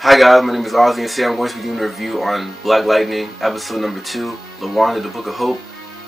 Hi guys, my name is Ozzy and today I'm going to be doing a review on Black Lightning, episode number 2, LaWanda, the Book of Hope.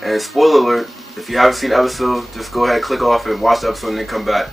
And spoiler alert, if you haven't seen the episode, just go ahead, click off and watch the episode and then come back.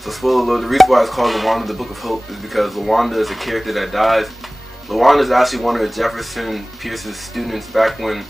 So spoiler alert, the reason why it's called LaWanda, the Book of Hope is because LaWanda is a character that dies. LaWanda is actually one of Jefferson Pierce's students back when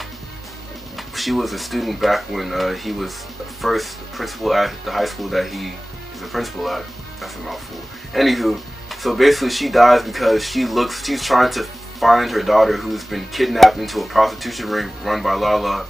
she was a student back when uh, he was first principal at the high school that he is a principal at. That's a mouthful. Anywho, so basically she dies because she looks, she's trying to find her daughter who's been kidnapped into a prostitution ring run by Lala.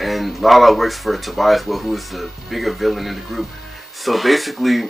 And Lala works for Tobias Whale, who is the bigger villain in the group. So basically,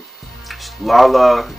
Lala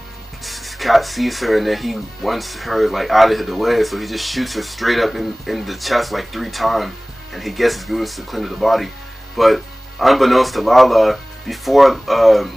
Cat sees her and then he wants her like out of the way, so he just shoots her straight up in, in the chest like three times and he gets his goons to clean the body. But unbeknownst to Lala, before uh,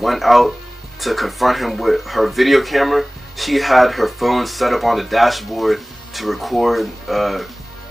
went out to confront him with her video camera, she had her phone set up on the dashboard to record uh,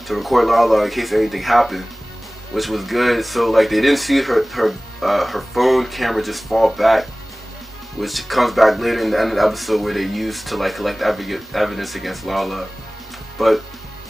to record Lala in case anything happened, which was good. So like they didn't see her her uh, her phone camera just fall back, which comes back later in the end of the episode where they used to like collect evidence against Lala. But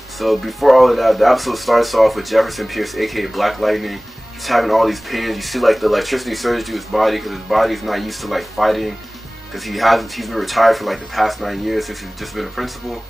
so before all of that, the episode starts off with Jefferson Pierce, aka Black Lightning. He's having all these pains. You see like the electricity surge through his body because his body's not used to like fighting because he hasn't. He's been retired for like the past nine years since he's just been a principal.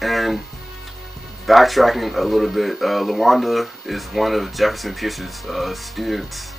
And backtracking a little bit, uh, LaWanda is one of Jefferson Pierce's uh, students,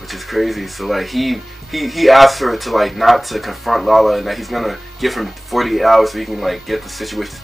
which is crazy. So like he he he asked her to like not to confront Lala and that he's gonna give him 48 hours so he can like get the situation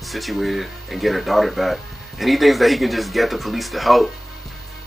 situated and get her daughter back. And he thinks that he can just get the police to help.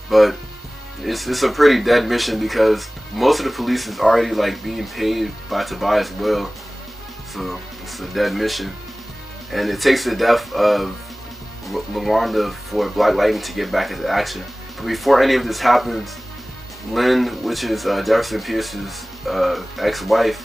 But it's, it's a pretty dead mission because most of the police is already like being paid by Tobias Whale. So it's a dead mission. And it takes the death of LaWanda for Black Lightning to get back into action. But before any of this happens, Lynn, which is uh, Jefferson Pierce's uh, ex-wife,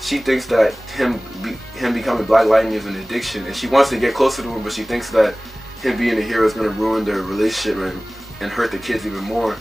she thinks that him be, him becoming Black Lightning is an addiction, and she wants to get closer to him, but she thinks that him being a hero is going to ruin their relationship and, and hurt the kids even more.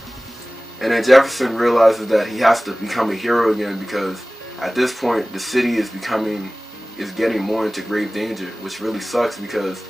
And then Jefferson realizes that he has to become a hero again because at this point the city is becoming is getting more into grave danger, which really sucks because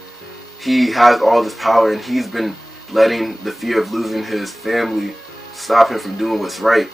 he has all this power and he's been letting the fear of losing his family stop him from doing what's right.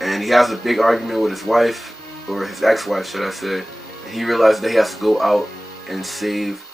And he has a big argument with his wife or his ex-wife, should I say, and he realizes that he has to go out and save,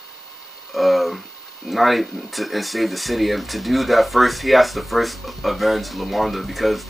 um, not even to, and save the city. And to do that first, he has to first avenge LaWanda because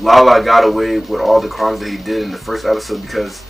Lala got away with all the crimes that he did in the first episode because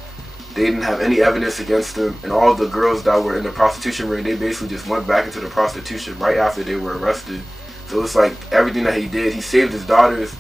they didn't have any evidence against him, and all the girls that were in the prostitution ring, they basically just went back into the prostitution right after they were arrested. So it's like everything that he did, he saved his daughters,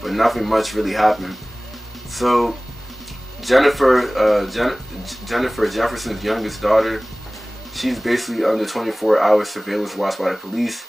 but nothing much really happened. So Jennifer, uh, Jen Jennifer Jefferson's youngest daughter, she's basically under 24-hour surveillance watch by the police.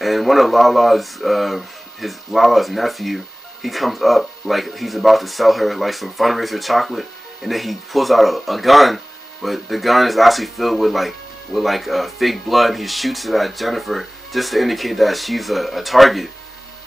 And one of Lala's, uh, his Lala's nephew, he comes up like he's about to sell her like some fundraiser chocolate, and then he pulls out a, a gun, but the gun is actually filled with like with like uh, fake blood. He shoots it at Jennifer just to indicate that she's a, a target.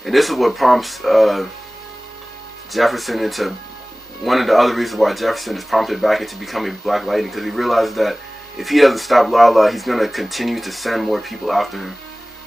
And this is what prompts uh, Jefferson into one of the other reasons why Jefferson is prompted back into becoming Black Lightning because he realizes that if he doesn't stop Lala, he's going to continue to send more people after him.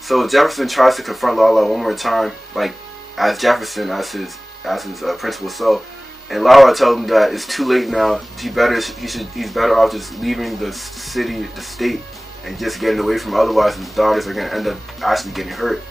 So Jefferson tries to confront Lala one more time, like as Jefferson, as his as his uh, principal self, and Lala tells him that it's too late now. He better he should he's better off just leaving the city, the state, and just getting away from. Otherwise, his daughters are going to end up actually getting hurt.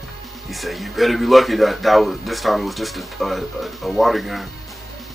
He said, "You better be lucky that that was this time it was just a, a, a water gun."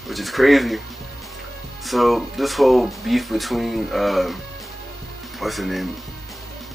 which is crazy. So this whole beef between uh, what's her name,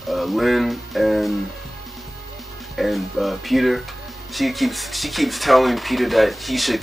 uh, Lynn and and uh, Peter, she keeps she keeps telling Peter that he should.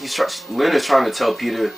He's Lynn is trying to tell Peter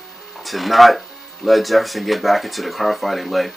to not let Jefferson get back into the crime fighting life,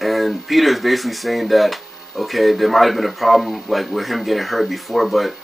and Peter is basically saying that okay, there might have been a problem like with him getting hurt before, but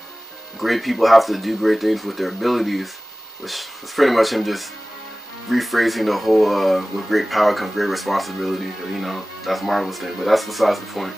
great people have to do great things with their abilities which is pretty much him just rephrasing the whole uh, with great power comes great responsibility. You know, that's Marvel's thing, but that's besides the point.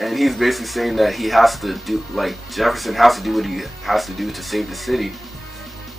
And he's basically saying that he has to do, like Jefferson has to do what he has to do to save the city.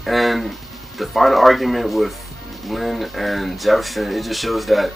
And the final argument with Lynn and Jefferson, it just shows that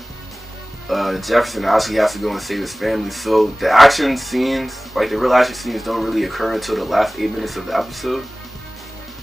uh, Jefferson actually has to go and save his family. So the action scenes, like the real action scenes, don't really occur until the last eight minutes of the episode.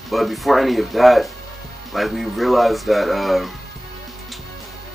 But before any of that, like we realized that uh,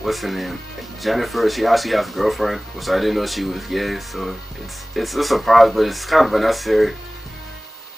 what's her name, Jennifer, she actually has a girlfriend, which I didn't know she was gay. So it's it's a surprise, but it's kind of unnecessary.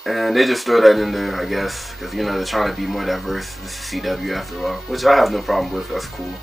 And they just throw that in there, I guess, because you know they're trying to be more diverse. This is CW after all, which I have no problem with. That's cool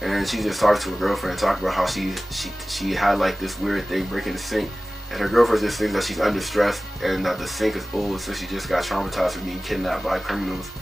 and she just talked to her girlfriend talked about how she she she had like this weird thing breaking the sink and her girlfriend just thinks that she's under stress and that the sink is old so she just got traumatized from being kidnapped by criminals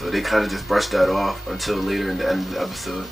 so they kind of just brushed that off until later in the end of the episode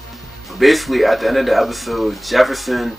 but basically at the end of the episode jefferson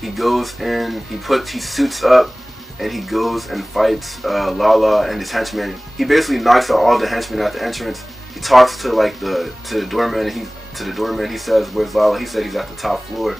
he goes in he puts he suits up and he goes and fights uh, Lala and his henchmen. He basically knocks out all the henchmen at the entrance. He talks to like the to the doorman he to the doorman. He says, "Where's Lala?" He said he's at the top floor.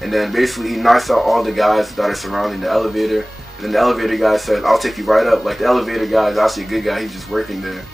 And then basically he knocks out all the guys that are surrounding the elevator. And then the elevator guy says, "I'll take you right up." Like the elevator guy is actually a good guy. He's just working there.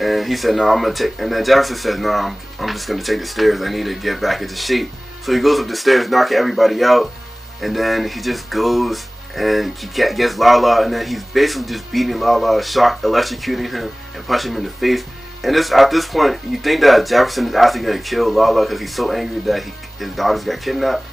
And he said, "No, I'm gonna take." And then Jackson says, "No, I'm, I'm just gonna take the stairs. I need to get back into shape." So he goes up the stairs, knocking everybody out. And then he just goes and he gets Lala, and then he's basically just beating Lala, shock, electrocuting him, and punching him in the face. And this at this point, you think that Jefferson is actually gonna kill Lala because he's so angry that he his daughters got kidnapped.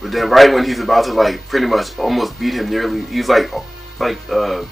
But then right when he's about to like pretty much almost beat him nearly, he's like like uh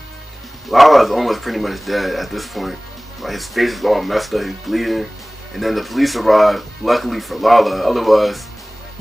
Lala is almost pretty much dead at this point. Like his face is all messed up, he's bleeding. And then the police arrive, luckily for Lala, otherwise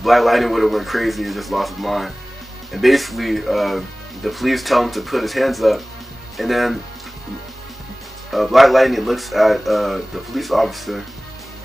Black Lightning would have went crazy and just lost his mind. And basically, uh, the police tell him to put his hands up, and then uh, Black Lightning looks at uh, the police officer,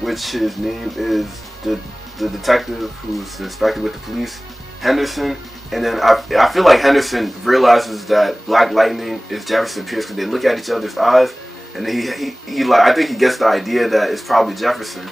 which his name is the the detective who's inspected with the police, Henderson. And then I, I feel like Henderson realizes that Black Lightning is Jefferson Pierce because they look at each other's eyes, and then he, he he like I think he gets the idea that it's probably Jefferson.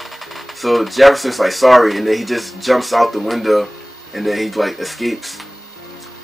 So Jefferson's like sorry, and then he just jumps out the window, and then he like escapes.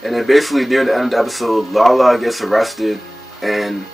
And then basically near the end of the episode, Lala gets arrested, and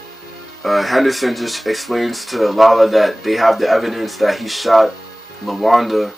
uh, Henderson just explains to Lala that they have the evidence that he shot LaWanda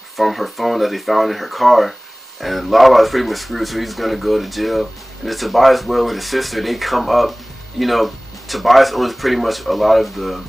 from her phone that they found in her car. And Lala is pretty much screwed, so he's gonna go to jail. And then Tobias Whale and his sister, they come up. You know, Tobias owns pretty much a lot of the.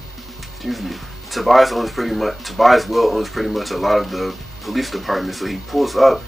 Excuse me. Tobias owns pretty much. Tobias Whale owns pretty much a lot of the police department. So he pulls up,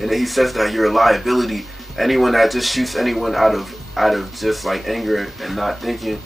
and then he says that you're a liability. Anyone that just shoots anyone out of out of just like anger and not thinking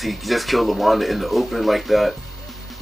he just killed LaWanda in the open like that.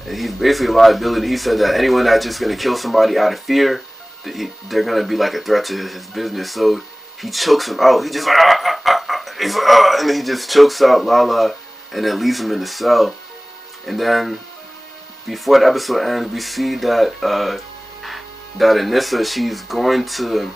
And he's basically a liability. He said that anyone that's just to kill somebody out of fear, they're to be like a threat to his business. So he chokes him out. He just like, ah, ah, ah. He's like, ah, and then he just chokes out Lala and then leaves him in the cell. And then before the episode ends, we see that uh, that Anissa, she's going to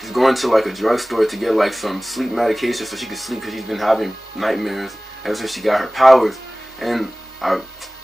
she's going to like a drugstore to get like some sleep medication so she can sleep because she's been having nightmares ever since she got her powers. And I,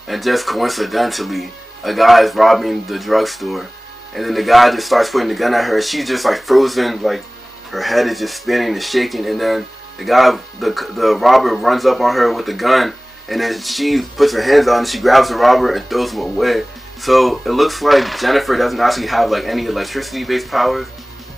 and just coincidentally, a guy is robbing the drugstore, and then the guy just starts putting the gun at her. She's just like frozen, like her head is just spinning and shaking. And then the guy, the the robber, runs up on her with the gun, and then she puts her hands on, and she grabs the robber and throws him away. So it looks like Jennifer doesn't actually have like any electricity-based powers.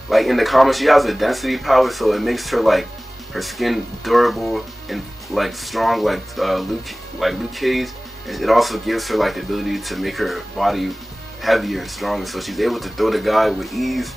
Like in the comics, she has a density power, so it makes her like her skin durable and like strong like uh, Luke like Luke Cage. And it also gives her like the ability to make her body heavier and stronger, so she's able to throw the guy with ease.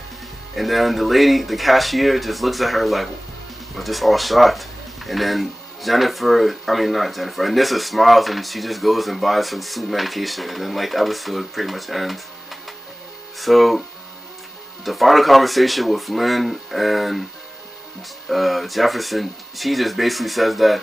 And then the lady, the cashier, just looks at her like, was just all shocked. And then Jennifer, I mean not Jennifer, Anissa smiles and she just goes and buys some sleep medication. And then like the episode pretty much ends. So the final conversation with Lynn and uh, Jefferson, she just basically says that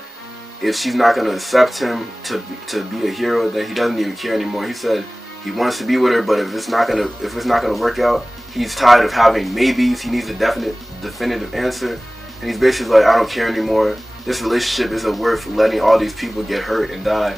if she's not going to accept him to to be a hero, then he doesn't even care anymore. He said he wants to be with her, but if it's not gonna if it's not gonna work out, he's tired of having maybes. He needs a definite definitive answer, and he's basically like, I don't care anymore. This relationship isn't worth letting all these people get hurt and die.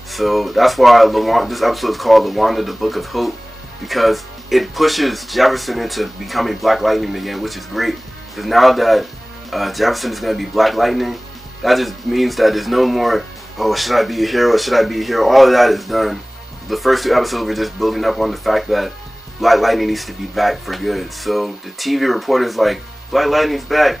So that's why LaWanda, this episode is called LaWanda, the Book of Hope, because it pushes Jefferson into becoming Black Lightning again, which is great. Because now that uh, Jefferson is going to be Black Lightning, that just means that there's no more, oh, should I be a hero? Should I be a hero? All of that is done. The first two episodes were just building up on the fact that Black Lightning needs to be back for good. So the TV reporter's like, Black Lightning's back,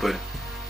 but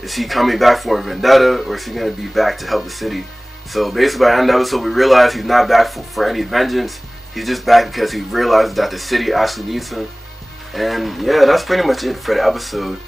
is he coming back for a vendetta or is he going to be back to help the city? So basically by the end of the episode, we realize he's not back for, for any vengeance. He's just back because he realizes that the city actually needs him. And yeah, that's pretty much it for the episode.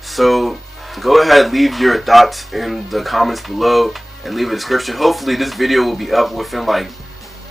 So go ahead, leave your thoughts in the comments below and leave a description. Hopefully this video will be up within like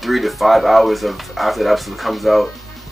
three to five hours of after the episode comes out.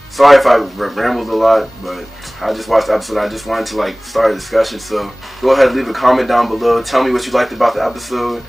Sorry if I rambled a lot, but I just watched the episode. I just wanted to like start a discussion. So go ahead, leave a comment down below. Tell me what you liked about the episode.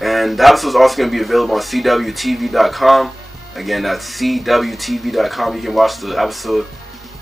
And the episode is also going to be available on CWTV.com. Again, that's CWTV.com. You can watch the episode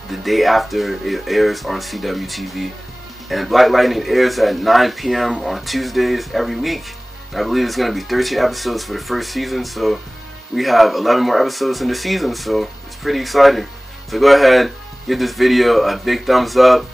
the day after it airs on CWTV. And Black Lightning airs at 9 p.m. on Tuesdays every week. I believe it's going to be 13 episodes for the first season. So we have 11 more episodes in the season. So it's pretty exciting. So go ahead, give this video a big thumbs up.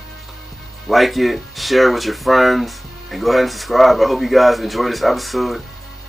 Like it, share it with your friends, and go ahead and subscribe. I hope you guys enjoyed this episode.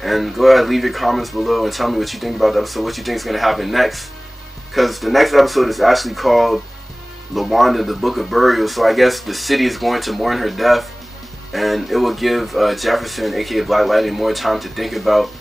And go ahead, and leave your comments below and tell me what you think about the episode, what you think is going to happen next. Because the next episode is actually called Lawanda, the Book of Burial. So I guess the city is going to mourn her death. And it will give uh, Jefferson, aka Black Lightning, more time to think about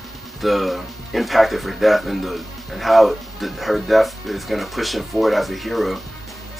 the impact of her death and the and how the, her death is going to push him forward as a hero.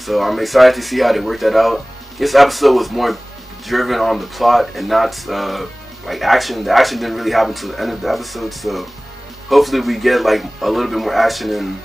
So I'm excited to see how they work that out. This episode was more driven on the plot and not uh, like action. The action didn't really happen until the end of the episode, so hopefully we get like a little bit more action and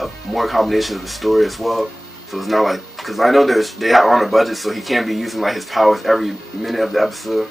a more combination of the story as well. So it's not like because I know there's they are on a budget, so he can't be using like his powers every minute of the episode.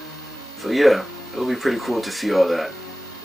So yeah, it'll be pretty cool to see all that.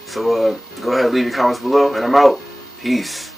So uh, go ahead, leave your comments below, and I'm out. Peace.